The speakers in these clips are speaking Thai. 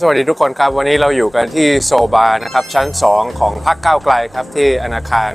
สวัสดีทุกคนครับ วันนี้เราอยู่กันที่โซบานะครับชั้น 2 ของพักก้าวไกลครับที่อนาคาร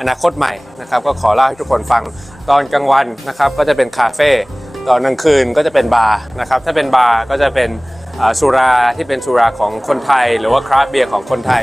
อนาคตใหม่นะครับก็ขอเล่าให้ทุกคนฟังตอนกลางวันนะครับก็จะเป็นคาเฟ่ตอนกลางคืนก็จะเป็นบาร์นะครับถ้าเป็นบาร์ก็จะเป็นอ่าสุราที่เป็นสุราของคนไทย หรือว่าคราฟเบียร์ของคนไทย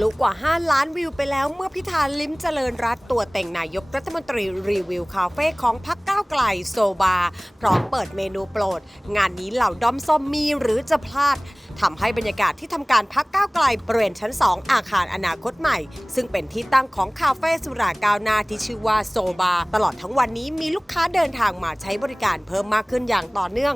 ลุกว่า 5 ล้านวิวไปแล้วเมื่อพิธาลิ้มเจริญรัตตัวแต่งนายกรัฐมนตรีรีวิวคาเฟ่ของพักก้าวไกลโซบา พร้อมเปิดเมนูโปรด งานนี้เหล่าด้อมส้มมีหรือจะพลาดทำให้บรรยากาศที่ทำการพักก้าวไกลบริเวณชั้น 2 อาคารอนาคตใหม่ ซึ่งเป็นที่ตั้งของคาเฟ่สุราก้าวหน้าที่ชื่อว่าโซบาตลอดทั้งวันนี้มีลูกค้าเดินทางมาใช้บริการเพิ่มมากขึ้นอย่างต่อเนื่อง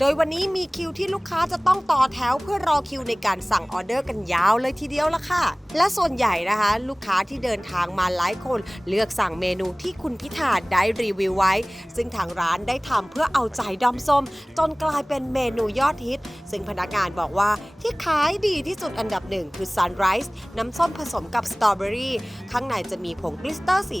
โดยวันนี้มีคิวที่ลูกค้าจะต้องต่อแถวเพื่อรอคิวในการสั่งออเดอร์กันยาวเลยทีเดียวละค่ะ และส่วนใหญ่นะคะ ลูกค้าที่เดินทางมาหลายคน เลือกสั่งเมนูที่คุณพิธาได้รีวิวไว้ ซึ่งทางร้านได้ทำเพื่อเอาใจดอมส้ม จนกลายเป็นเมนูยอดฮิต ซึ่งพนักงานบอกว่าที่ขายดีที่สุดอันดับหนึ่งคือ Sunrise น้ำส้มผสมกับสตรอเบอรี่ข้างในจะมีผงกลิสเตอร์สี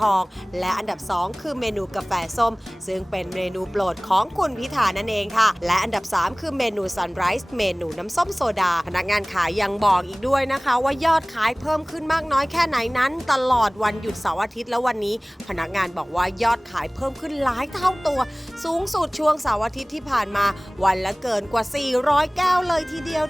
ทอง และอันดับ 2 คือเมนูกาแฟส้ม ซึ่งเป็นเมนูโปรดของคุณพิธานั่นเองค่ะ และอันดับ 3 คือเมนู Sunrise เมนูน้ำส้มโซดา พนักงานขายยังบอกอีกด้วยนะคะ ว่ายอดขายเพิ่มขึ้นมากน้อยแค่ไหนนั้น ตลอดวันหยุดเสาร์อาทิตย์และวันนี้ พนักงานบอกว่ายอดขายเพิ่มขึ้นหลายเท่าตัว สูงสุดช่วงเสาร์อาทิตย์ที่ผ่านมา วันละเกินกว่า 400 แก้วเลยทีเดียว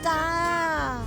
有。